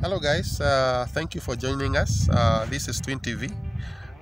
Hello, guys. Uh, thank you for joining us. Uh, this is Twin TV.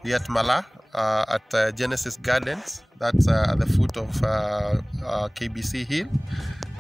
We are at Malaa uh, at uh, Genesis Gardens. That's uh, at the foot of uh, KBC Hill.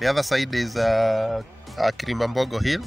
The other side is uh, Kirimambogo Hill.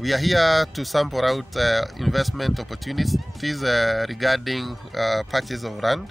We are here to sample out investment opportunities regarding purchase of land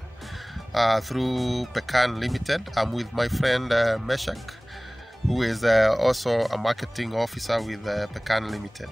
through Pekan Limited. I'm with my friend Meshak, who is also a marketing officer with Pekan Limited.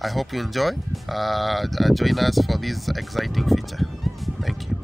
I hope you enjoy. Uh, uh, join us for this exciting feature. Thank you.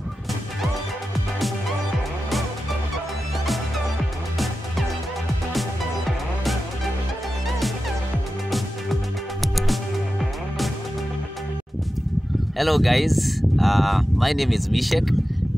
Hello, guys. Uh, my name is Meshak,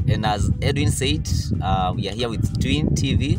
and as Edwin said, uh, we are here with Twin TV,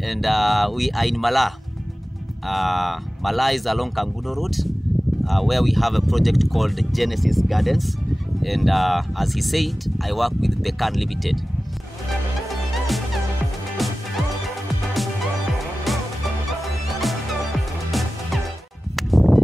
and uh, we are in Malaa. Uh, Malaa is along Kangundo Road, uh, where we have a project called Genesis Gardens, and uh, as he said, I work with Pekan Limited.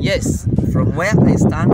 Yes, from where I stand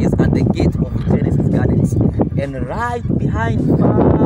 is at the gate of Genesis Gardens, and right behind far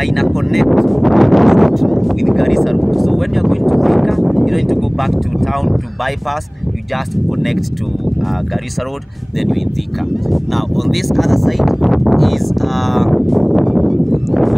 na ina connect with Garissa Road. So when you're going to Thika, you don't need to go back to town to bypass. You just connect to uh, Garissa Road, then you're in Thika. Now on this other side is uh,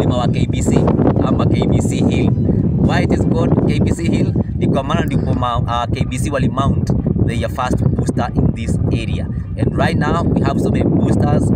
wa KBC ama KBC Hill. Why it is called KBC Hill? Ni kwa maana ndipo uh, KBC wali mount their first booster in this area. And right now we have so many boosters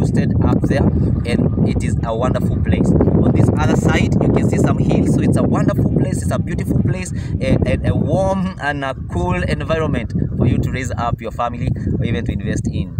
hosted up there and it is a wonderful place. On this other side you can see some hills so it's a wonderful place, it's a beautiful place, and, a, a warm and a cool environment for you to raise up your family or even to invest in.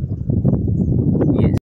Yes.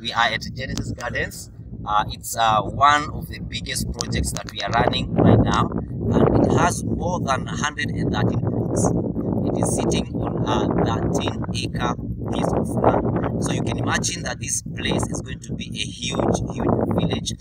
we are at Genesis Gardens. Uh, it's uh, one of the biggest projects that we are running right now, and it has more than 113 plots. It is sitting on a 13 acre piece of land. So you can imagine that this place is going to be a huge, huge village.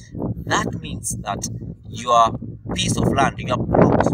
That means that your piece of land, your plot,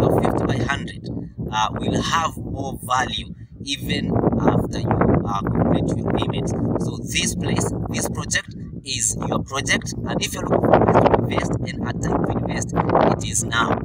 your 50 by 100, uh, will have more value even after you uh, complete your payment. So this place, this project is your project, and if you're looking for to invest and a time to invest, it is now.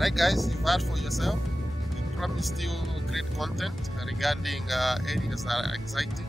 Right guys, you've heard for yourself. We promise you great content regarding uh, areas that are exciting.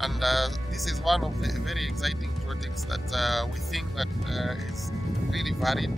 And uh, this is one of the very exciting projects that uh, we think that uh, is really varied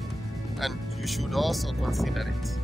and you should also consider it.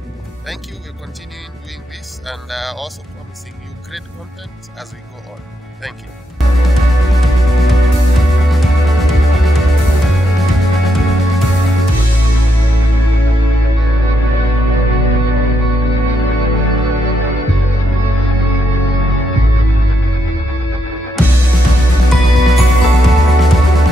Thank you, we're continuing doing this and uh, also promising you great content as we go on. Thank you.